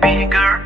baby girl.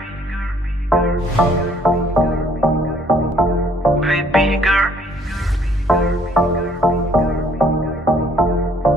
Baby girl.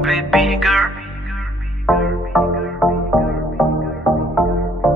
Baby girl.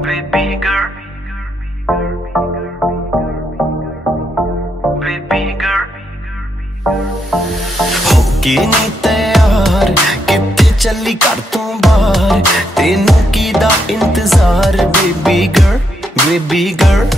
Baby girl. Baby girl. ਹੋ ਕੇ ਨੀ ਤਿਆਰ ਕਿੱਥੇ ਚੱਲੀ ਘਰ ਤੋਂ ਬੇਬੀ ਗਰਲ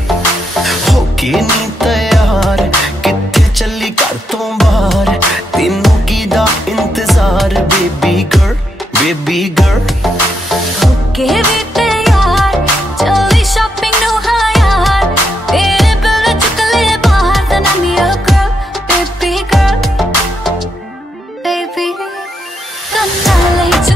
ਹੋ ਕੇ ਨਹੀਂ ਤਿਆਰ ਕਿੱਥੇ ਚੱਲੀ ਘਰ ਤੋਂ ਬਾਹਰ ਤੈਨੂੰ ਕੀ ਦਾ ਇੰਤਜ਼ਾਰ ਬੇਬੀ ਗਰਲ ਬੇਬੀ ਗਰਲ ਕੇ ਵੀ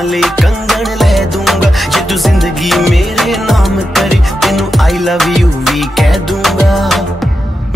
ਹੱਥਾਂ ਲਈ ਕੰਗਣ ਲੈ ਦੂੰਗਾ। ਜੇ ਤੂੰ ਜ਼ਿੰਦਗੀ ਮੇਰੇ ਨਾਮ ਕਰੇ, ਤੈਨੂੰ ਆਈ ਲਵ ਯੂ ਵੀ ਕਹਿ ਦੂੰਗਾ।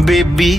ਬੇਬੀ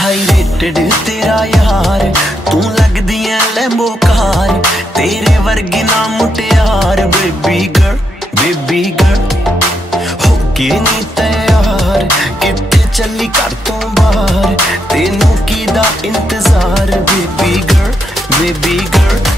ਹਾਈ ਰੇਟਡ ਤੇਰਾ ਯਾਰ, ਤੂੰ ਲੱਗਦੀ ਐ ਲੈਂਬੋ ਕਾਰ, ਤੇਰੇ ਵਰਗੀ ਨਾ ਮੁਟਿਆਰ। ਬੇਬੀ ਗਰਲ ਬੇਬੀ ਗਰਲ ਹੋ ਕੇ ਨੀ ਤਿਆਰ, ਕਿੱਥੇ ਚੱਲੀ ਘਰ ਤੋਂ ਬਾਹਰ, ਤੈਨੂੰ ਕੀ ਦਾ ਇੰਤਜ਼ਾਰ? ਬੇਬੀ ਗਰਲ ਬੇਬੀ ਗਰਲ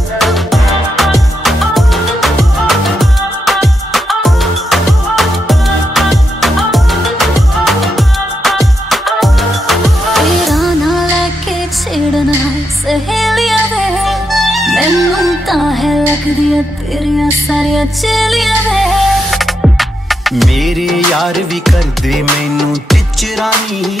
ਤਾਂ ਹੈ ਲੱਗਦੀਆਂ ਤੇਰੀਆਂ ਸਾਰੀਆਂ ਚੇਲੀਆਂ ਵੇ। ਮੇਰੇ ਯਾਰ ਵੀ ਕਰਦੇ ਮੈਨੂੰ ਟਿਚਰਾਨੀ।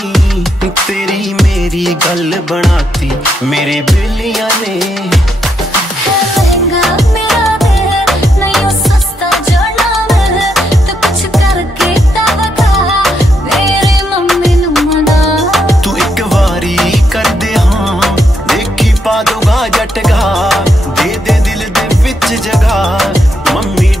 ਤੇਰੀ ਮੇਰੀ ਗੱਲ ਬਣਾਤੀ ਮੇਰੇ ਬਿੱਲੀਆਂ ਨੇ।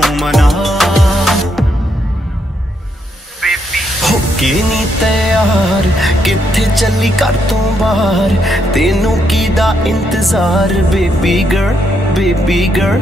ਡੈਡੀ ਲਉ ਮਨਾ। ਹੋ ਕੇ ਨੀ ਤਿਆਰ, ਕਿੱਥੇ ਚੱਲੀ ਘਰ ਤੋਂ ਬਾਹਰ? ਤੈਨੂੰ ਕੀ ਦਾ ਇੰਤਜ਼ਾਰ? Baby girl baby girl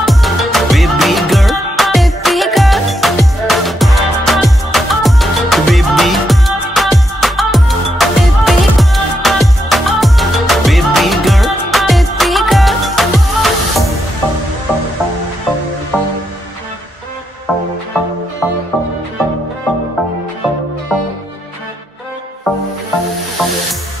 yeah.